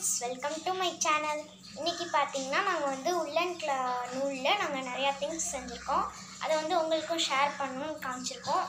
Friends welcome to my channel இன்றைக்கி பார்த்தீங்கன்னா நாங்கள் வந்து உள்ளன் கிளா நூலில் நாங்கள் நிறையா திங்ஸ் செஞ்சுருக்கோம். அதை வந்து உங்களுக்கும் ஷேர் பண்ணணும்னு காமிச்சிருக்கோம்.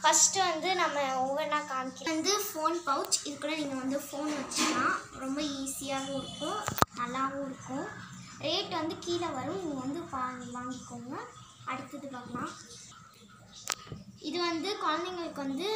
ஃபஸ்ட்டு வந்து நம்ம ஒவ்வொன்றா காமிக்க வந்து ஃபோன் பவுச் இது கூட நீங்கள் வந்து ஃபோன் வச்சுக்கலாம். ரொம்ப ஈஸியாகவும் இருக்கும் நல்லாவும் இருக்கும். ரேட் வந்து கீழே வரும். நீங்கள் வந்து வாங்கி வாங்கிக்கோங்க. அடுத்தது பார்க்கலாம். இது வந்து குழந்தைங்களுக்கு வந்து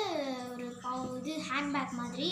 ஒரு பவு இது ஹேண்ட்பேக் மாதிரி.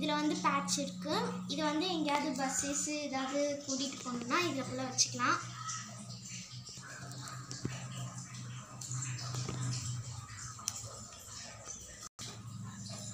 இதில் வந்து பேட்ச் இருக்குது இது வந்து எங்கேயாவது பஸ்ஸஸ் ஏதாவது கூட்டிகிட்டு போகணுன்னா இதுக்குள்ளே வச்சுக்கலாம்.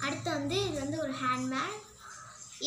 அடுத்து வந்து இது வந்து ஒரு ஹேண்ட்பேக்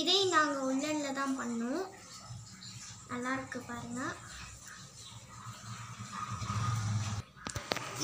இதையும் நாங்கள் உள்ளனில் தான் பண்ணோம் நல்லாயிருக்கு பாருங்கள்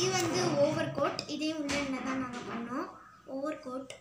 இது வந்து ஓவர் கோட் இதையும் உள்ளனில் தான் நாங்கள் பண்ணோம். ஓவர் கோட்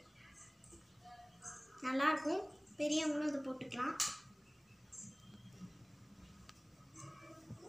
நல்லாயிருக்கும் பெரியவங்களும் இது போட்டுக்கலாம்.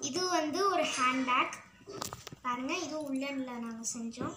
இது வந்து ஒரு ஹேண்ட்பேக் பாருங்கள் இது உள்ளனில் நாங்கள் செஞ்சோம்.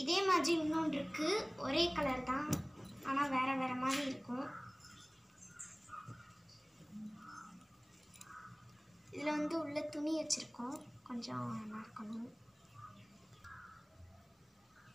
இதே மாதிரி இன்னொன்று இருக்குது ஒரே கலர் தான். ஆனால் வேறு வேறு மாதிரி இருக்கும். இதில் வந்து உள்ள துணி வச்சுருக்கோம். கொஞ்சம் நல்லா இருக்கணும்.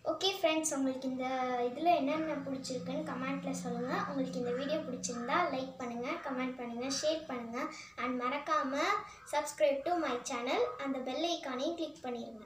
ஓகே ஃப்ரெண்ட்ஸ் உங்களுக்கு இந்த இதில் என்னென்ன பிடிச்சிருக்குன்னு கமெண்ட்டில் சொல்லுங்கள் உங்களுக்கு இந்த வீடியோ பிடிச்சிருந்தா லைக் பண்ணுங்கள் கமெண்ட் பண்ணுங்கள் ஷேர் பண்ணுங்கள் அண்ட் மறக்காமல் சப்ஸ்கிரைப் டு மை சேனல் அந்த பெல் ஐக்கானையும் கிளிக் பண்ணிடுங்க